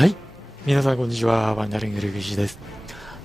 はい。皆さんこんにちは。ワンダリングルビシです。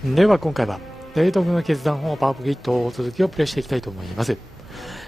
では今回は冷凍の決断法パワーポケット続きをプレイしていきたいと思います。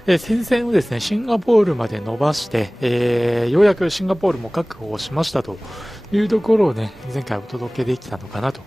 えー、戦線をですねシンガポールまで伸ばして、えー、ようやくシンガポールも確保しましたというところをね前回お届けできたのかなと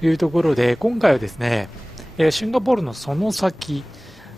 いうところで今回はですね、えー、シンガポールのその先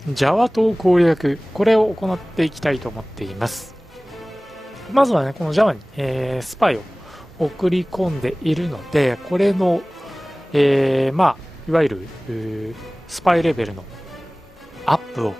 ジャワ島攻略これを行っていきたいと思っています。まずはねこの Java に、えー、スパイを送り込んでいるのでこれの、えー、まあいわゆるスパイレベルのアップを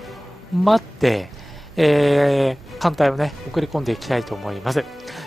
待って、えー、艦隊をね送り込んでいきたいと思います。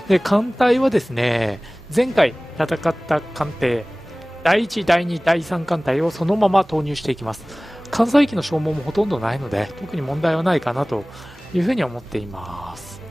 で艦隊はですね前回戦った艦艇第1、第2、第3艦隊をそのまま投入していきます。艦載機の消耗もほとんどないので特に問題はないかなというふうに思っています。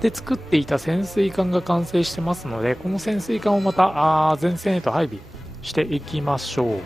で作っていた潜水艦が完成してますのでこの潜水艦をまたあ前線へと配備していきましょう。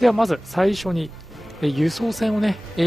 ではまず最初に輸送船をね、え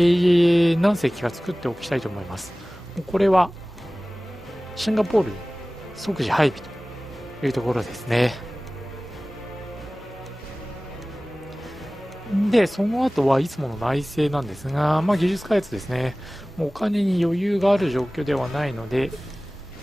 ー、何隻か作っておきたいと思います。これはシンガポールに即時配備というところですね。で、その後はいつもの内政なんですが、まあ、技術開発ですね。もうお金に余裕がある状況ではないので、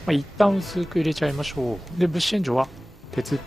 まあ、一旦薄く入れちゃいましょう。で、物資援助は鉄。い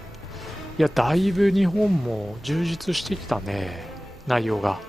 や、だいぶ日本も充実してきたね、内容が。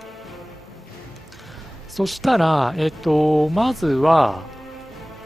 そしたら、えっと、まずは、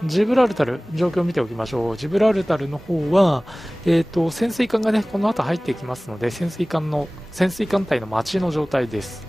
ジブラルタル、状況を見ておきましょう。ジブラルタルの方は、えーと、潜水艦がね、この後入っていきますので、潜水艦の、潜水艦隊の待ちの状態です。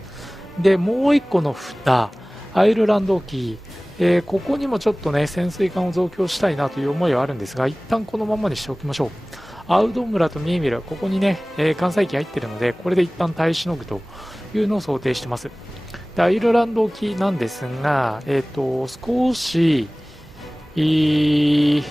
で、もう1個の蓋、アイルランド沖、えー、ここにもちょっとね、潜水艦を増強したいなという思いはあるんですが、一旦このままにしておきましょう。アウド村とミーミル、ここにね、えー、艦載機入ってるので、これで一旦耐えしのぐというのを想定してます。でアイルランド沖なんですが、えーと少し、飛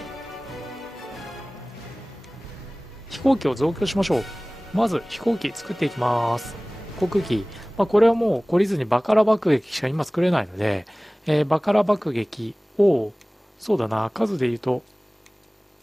行機を増強しましょう。まず飛行機作っていきます。航空機、まあ、これはもう懲りずにバカラ爆撃しか今作れないので、えー、バカラ爆撃をそうだな数で言うと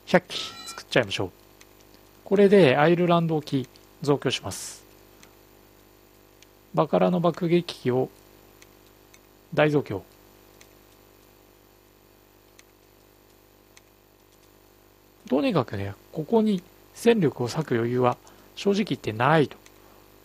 100機作っちゃいましょう。これでアイルランド沖増強します。バカラの爆撃機を大増強。とにかくね、ここに戦力を割く余裕は正直言ってないと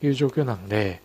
いう状況なので、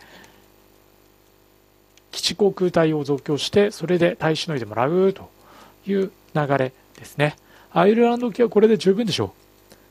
基地航空隊を増強して、それで耐えしのいでもらうという流れですね。アイルランド機はこれで十分でしょ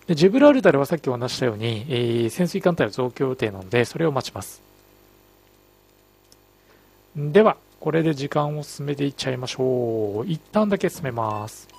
う。でジブラルタルはさっきお話したように、えー、潜水艦隊を増強予定なので、それを待ちます。では、これで時間を進めていっちゃいましょう。一旦だけ進めます。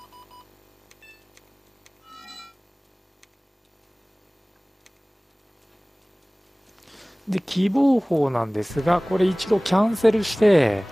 で希望法なんですがこれ一度キャンセルして、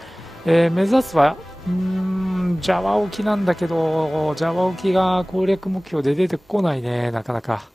えー、目指すはうーん Java 沖なんだけど Java 沖が攻略目標で出てこないねなかなか。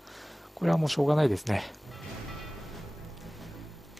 これはもうしょうがないですね。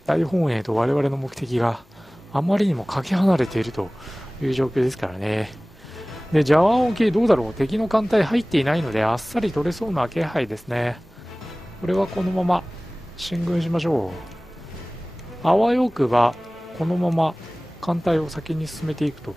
大本営と我々の目的があまりにもかけ離れているという状況ですからね。で Java 沖どうだろう？敵の艦隊入っていないのであっさり取れそうな気配ですね。これはこのまま進軍しましょう。あわよくばこのまま艦隊を先に進めていくと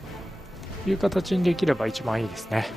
いう形にできれば一番いいですね。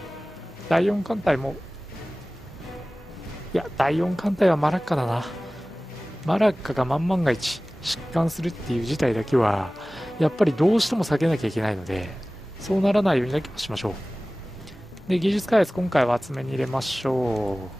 第4艦隊もいや第4艦隊はマラッカだな。マラッカが万万が一疾患するっていう事態だけはやっぱりどうしても避けなきゃいけないのでそうならないようにだけはしましょう。で技術開発今回は厚めに入れましょ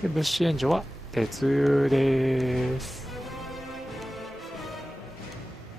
う。で物資援助は鉄です。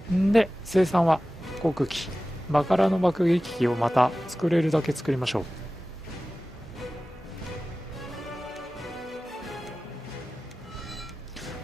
で生産は航空機。バカラの爆撃機をまた作れるだけ作りましょう。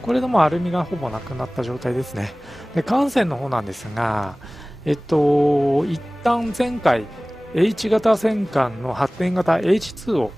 これでもアルミがほぼなくなった状態ですね。で艦船の方なんですがえっと一旦前回 H 型戦艦の発展型 H2 を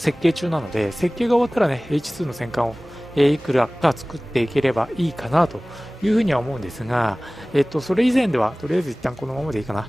設計中なので設計が終わったらね H2 の戦艦をえ、いくらか作っていければいいかなというふうには思うんですが、えっと、それ以前ではとりあえず一旦このままでいいかな。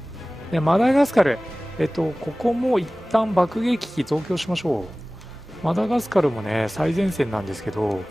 でマダガスカル、えっと、ここも一旦爆撃機増強しましょう。マダガスカルもね最前線なんですけど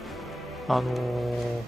あのー、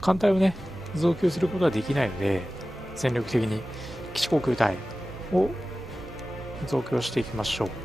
艦隊をね増強することはできないので戦力的に基地航空隊を増強していきましょう。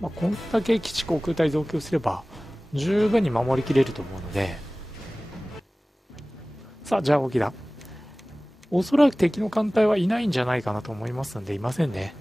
まあ、こんだけ基地航空隊増強すれば十分に守りきれると思うので。さあじゃあ動きだおそらく敵の艦隊はいないんじゃないかなと思いますのでいませんね。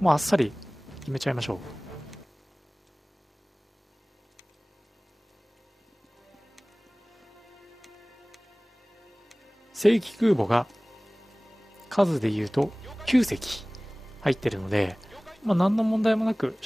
もうあっさり決めちゃいましょう。正規空母が数でいうと9隻入ってるのでまあ、何の問題もなく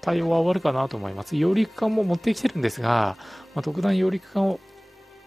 対応は終わるかなと思います。揚陸艦も持ってきてるんですが、まあ、特段揚陸艦を、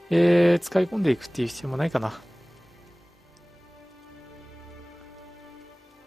えー、使い込んでいくっていう必要もないかな。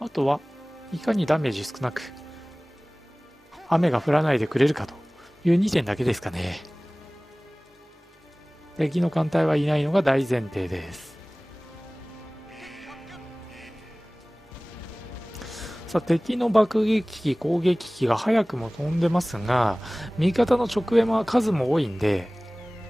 あとは、いかにダメージ少なく、雨が降らないでくれるかという2点だけですかね。敵の艦隊はいないのが大前提です。さあ敵の爆撃機、攻撃機が早くも飛んでますが、味方の直縁は数も多いんで、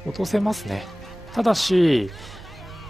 落とせますね。ただし、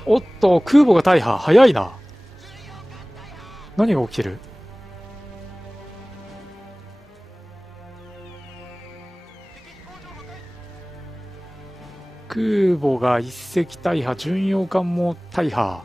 おっと、空母が大破、早いな。何が起きてる？空母が一隻大破、巡洋艦も大破。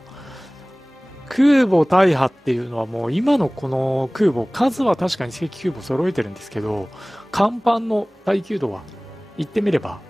空母大破っていうのはもう今のこの空母、数は確かに正規空母揃えてるんですけど、甲板の耐久度は言ってみれば、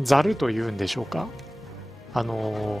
ざるというんでしょうか？あのー、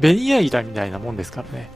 ベニヤ板みたいなもんですからね。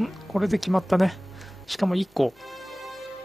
ん？これで決まったね。しかも1個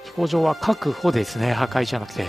飛行場は確保ですね。破壊じゃなくて。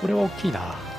これは大きいな。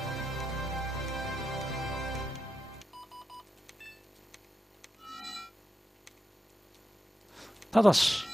ただし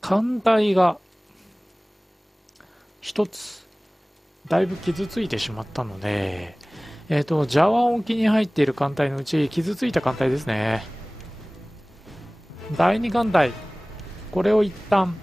艦隊が一つだいぶ傷ついてしまったのでえっ、ー、とジャワ沖に入っている艦隊のうち傷ついた艦隊ですね。第2艦隊これを一旦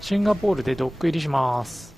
シンガポールでドック入りします。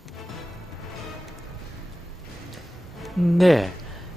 で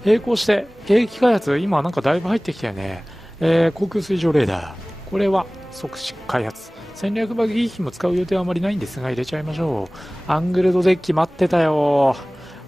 並行して兵器開発今なんかだいぶ入ってきたよね、えー、航空水上レーダー。これは即時開発。戦略爆撃機も使う予定はあまりないんですが入れちゃいましょう。アングルドデッキ待ってたよ。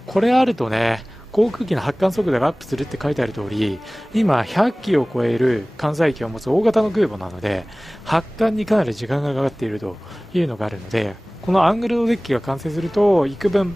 これあるとね航空機の発艦速度がアップするって書いてある通り今100機を超える艦載機を持つ大型の空母なので発艦にかなり時間がかかっているというのがあるのでこのアングルドデッキが完成すると幾分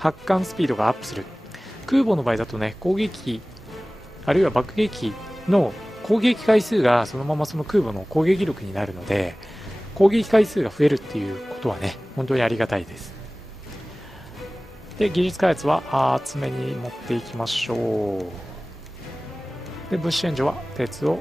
発艦スピードがアップする。空母の場合だとね攻撃機あるいは爆撃機の攻撃回数がそのままその空母の攻撃力になるので攻撃回数が増えるっていうことはね本当にありがたいです。で技術開発は厚めに持っていきましょう。で物資援助は鉄を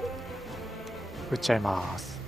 売っちゃいます。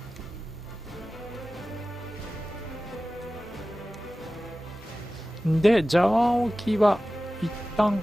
でジャワン沖は一旦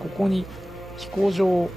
ここに飛行場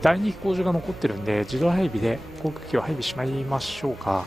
第2飛行場が残ってるんで自動配備で航空機を配備しまいましょうか。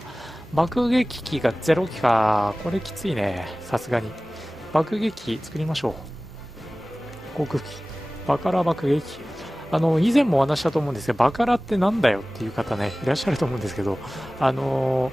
爆撃機が0機か。これきついね。さすがに。爆撃機作りましょう。航空機。バカラ爆撃機。あの以前もお話したと思うんですけどバカラってなんだよっていう方ねいらっしゃると思うんですけどあの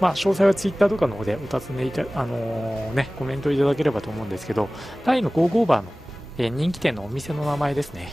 まあ、詳細はツイッターとかの方でお尋ねいた、あのー、ね、コメントいただければと思うんですけど、タイのゴーゴーバーの、えー、人気店のお店の名前ですね。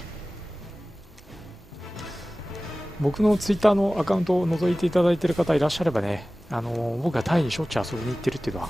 僕のツイッターのアカウントを覗いていただいている方いらっしゃればね、あのー、僕がタイにしょっちゅう遊びに行ってるっていうのは、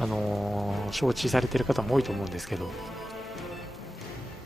あの承知されてる方も多いと思うんですけど、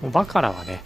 もうバカラはね、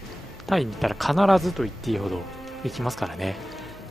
タイに行ったら必ずと言っていいほど行きますからね。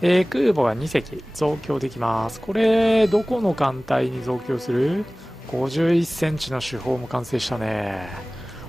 えー、空母が2隻増強できます。これ、どこの艦隊に増強する ?51 センチの主砲も完成したね。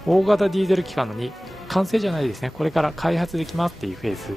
大型ディーゼル機関の2、完成じゃないですね。これから開発できますっていうフェーズ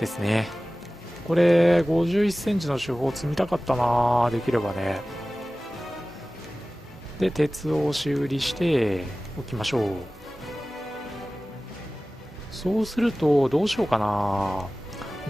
ですね。これ、51センチの主砲積みたかったなできればね。で、鉄を押し売りしておきましょう。そうすると、どうしようかな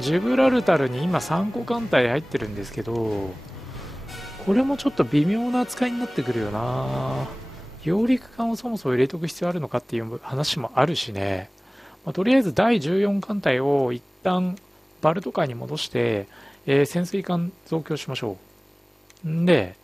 ジブラルタルに今3個艦隊入ってるんですけど、これもちょっと微妙な扱いになってくるよな揚陸艦をそもそも入れとく必要あるのかっていう話もあるしね、まあ、とりあえず第14艦隊を一旦バルト海に戻して、えー、潜水艦増強しましょう。んで、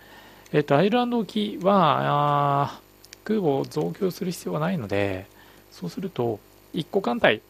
えっ、と、アイルランド沖は、空母を増強する必要はないので、そうすると、1個艦隊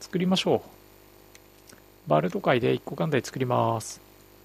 作りましょう。バルト海で1個艦隊作ります。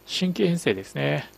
新規編成ですね。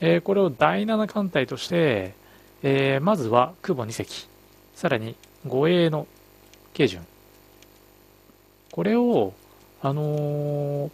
えー、これを第7艦隊として、えー、まずは空母2隻、さらに護衛の軽順。これを、あのー、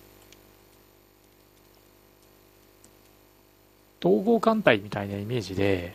統合艦隊みたいなイメージで、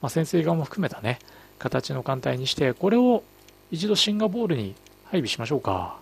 まあ、潜水艦も含めたね、形の艦隊にして、これを一度シンガポールに配備しましょうか。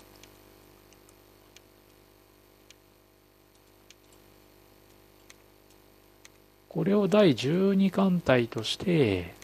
これを第12艦隊として、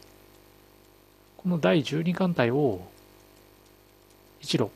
この第12艦隊を一路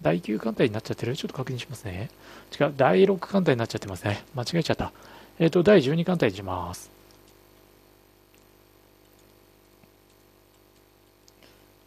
第9艦隊になっちゃってる？ちょっと確認しますね。違う、第6艦隊になっちゃってますね。間違えちゃった。えっ、ー、と、第12艦隊にします。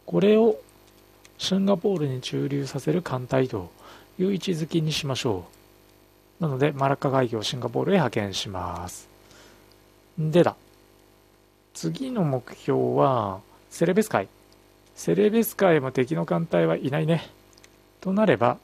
これをシンガポールに駐留させる艦隊という位置づけにしましょう。なので、マラッカ海峡をシンガポールへ派遣します。でだ。次の目標は、セレベス海。セレベス海も敵の艦隊はいないね。となれば、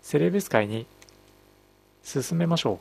セレベス海に進めましょう。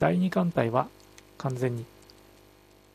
第2艦隊は完全に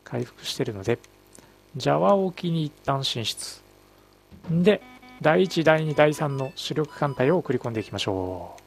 回復しているので、ジャワ沖に一旦進出。で、第1、第2、第3の主力艦隊を送り込んでいきましょう。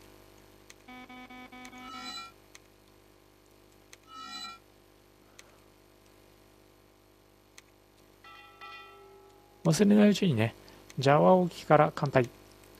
忘れないうちにね、ジャワ沖から艦隊、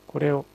これを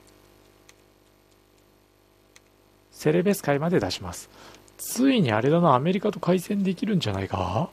セレベス海まで出します。ついにあれだな、アメリカと開戦できるんじゃないか？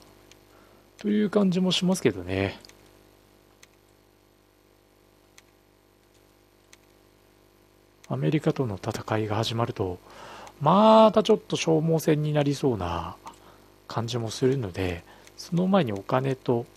という感じもしますけどね。アメリカとの戦いが始まると、またちょっと消耗戦になりそうな感じもするので、その前にお金と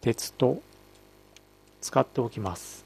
鉄と使っておきます。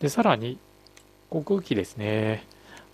で、さらに航空機ですね。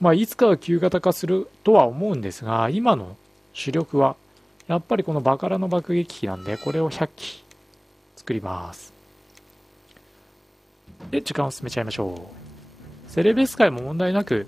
まあ、いつかは旧型化するとは思うんですが、今の主力はやっぱりこのバカラの爆撃機なんで、これを100機作ります。で、時間を進めちゃいましょう。セレベス海も問題なく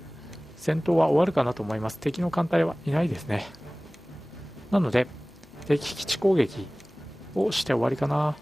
戦闘は終わるかなと思います。敵の艦隊はいないですね。なので、敵基地攻撃をして終わりかな。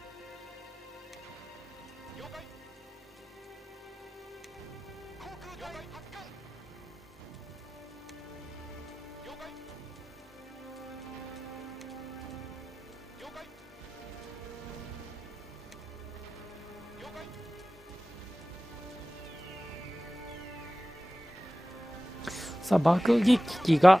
さあ爆撃機が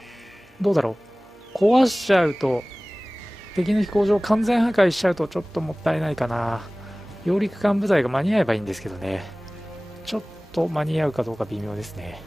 どうだろう？壊しちゃうと敵の飛行場を完全破壊しちゃうとちょっともったいないかな。揚陸艦部隊が間に合えばいいんですけどね。ちょっと間に合うかどうか微妙ですね。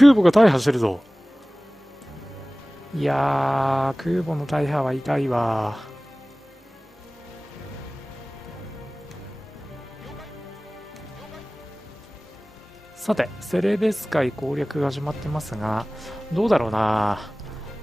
空母が大破してるぞ。いやー空母の大破は痛いわ。さてセレベス海攻略が始まってますがどうだろうな。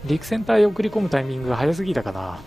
陸戦隊送り込むタイミングが早すぎたかな。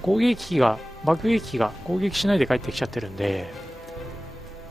攻撃機が爆撃機が攻撃しないで帰ってきちゃってるんで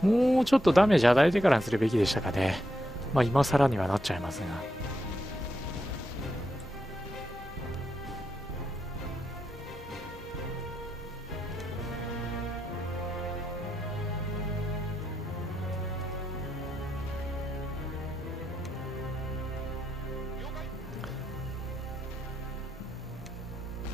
もうちょっとダメージ与えてからにするべきでしたかね。まあ今更にはなっちゃいますが。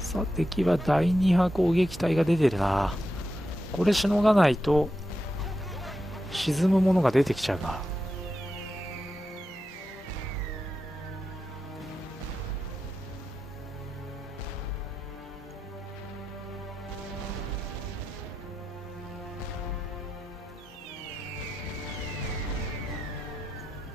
さあ敵は第2波攻撃隊が出てるな。これしのがないと沈むものが出てきちゃうな。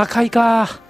破壊か。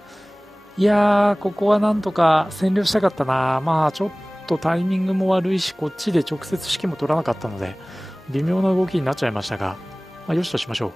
いやーここはなんとか占領したかったな。まあちょっとタイミングも悪いしこっちで直接指揮も取らなかったので微妙な動きになっちゃいましたが、まあ、よしとしましょ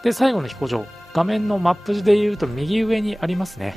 う。で最後の飛行場。画面のマップで言うと右上にありますね。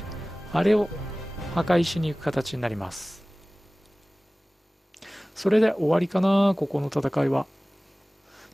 あれを破壊しに行く形になります。それで終わりかなここの戦いは。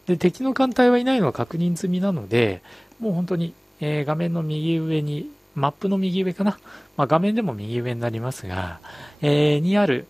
で敵の艦隊はいないのは確認済みなのでもう本当にえー、画面の右上に、マップの右上かな、まあ、画面でも右上になりますが、えー、にある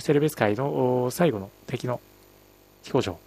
セレベス界の最後の敵の飛行場、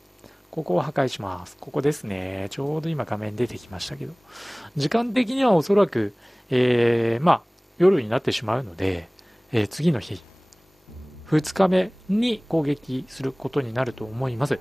ここを破壊します。ここですね。ちょうど今画面出てきましたけど、時間的にはおそらく、えー、まあ、夜になってしまうので、えー、次の日、2日目に攻撃することになると思います。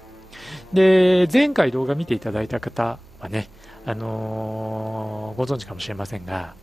で、前回動画見ていただいた方はね、あのー、ご存知かもしれませんが、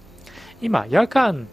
今、夜間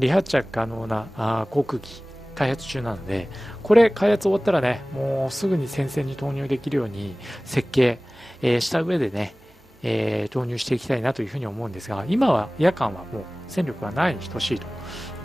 離発着可能なあ航空機開発中なので、これ開発終わったらね、もうすぐに戦線に投入できるように設計、えー、した上でね、えー、投入していきたいなというふうに思うんですが、今は夜間はもう戦力がないに等しいと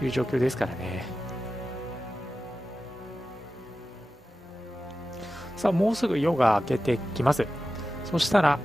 いう状況ですからね。さあ、もうすぐ夜が明けてきます。そしたら、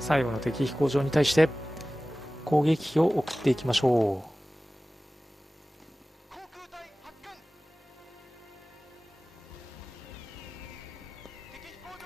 最後の敵飛行場に対して攻撃機を送っていきましょう。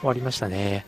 終わりましたね。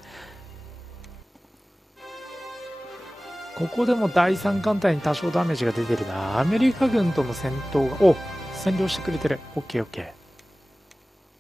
ここでも第三艦隊に多少ダメージが出てるな。アメリカ軍との戦闘がお占領してくれてる。OKOK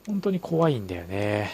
本当に怖いんだよね。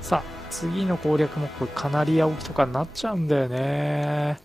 さあ、次の攻略もこれカナリア沖とかになっちゃうんだよね。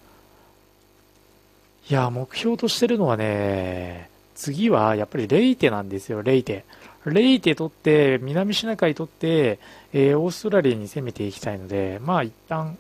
いや、目標としてるのはね、次はやっぱりレイテなんですよ、レイテ。レイテ取って、南シナ海取って、えー、オーストラリアに攻めていきたいので、まあ一旦、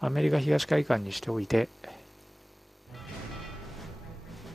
アメリカ東海岸にしておいて、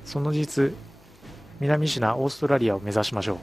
その実、南シナ、オーストラリアを目指しましょ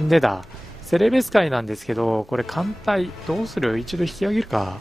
う。でだ、セレベス界なんですけど、これ艦隊どうする？一度引き上げるか。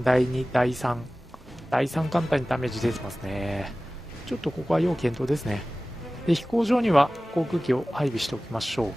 第2、第3。第3艦隊にダメージ出てますね。ちょっとここは要検討ですね。で、飛行場には航空機を配備しておきましょう。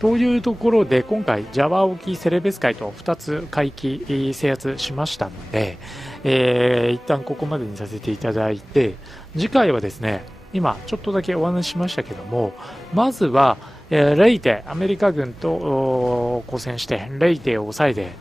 というところで今回 Java 沖セレベス海と2つ海域制圧しましたので、えー、一旦ここまでにさせていただいて次回はですね今ちょっとだけお話ししましたけどもまずは、え、レイテアメリカ軍と交戦してレイテを抑えて、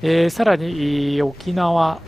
えー、さらに沖縄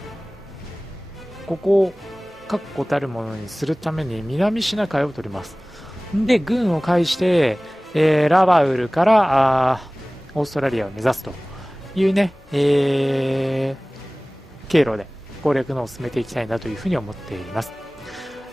ここを確固たるものにするために南シナ海を取りますで軍を介してえー、ラバウルからあオーストラリアを目指すというね、えー、経路で攻略のを進めていきたいなというふうに思っています。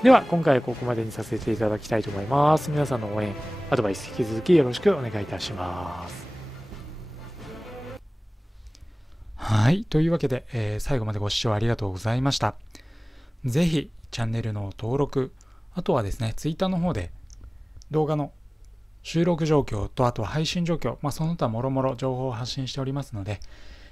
では、今回はここまでにさせていただきたいと思います。皆さんの応援、アドバイス引き続きよろしくお願いいたします。はい。というわけで、えー、最後までご視聴ありがとうございました。ぜひ、チャンネルの登録、あとはですね、Twitter の方で動画の収録状況とあとは配信状況、まあ、その他もろもろ情報を発信しておりますので、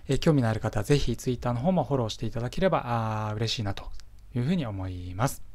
えー、興味のある方はぜひ Twitter の方もフォローしていただければあ嬉しいなというふうに思います。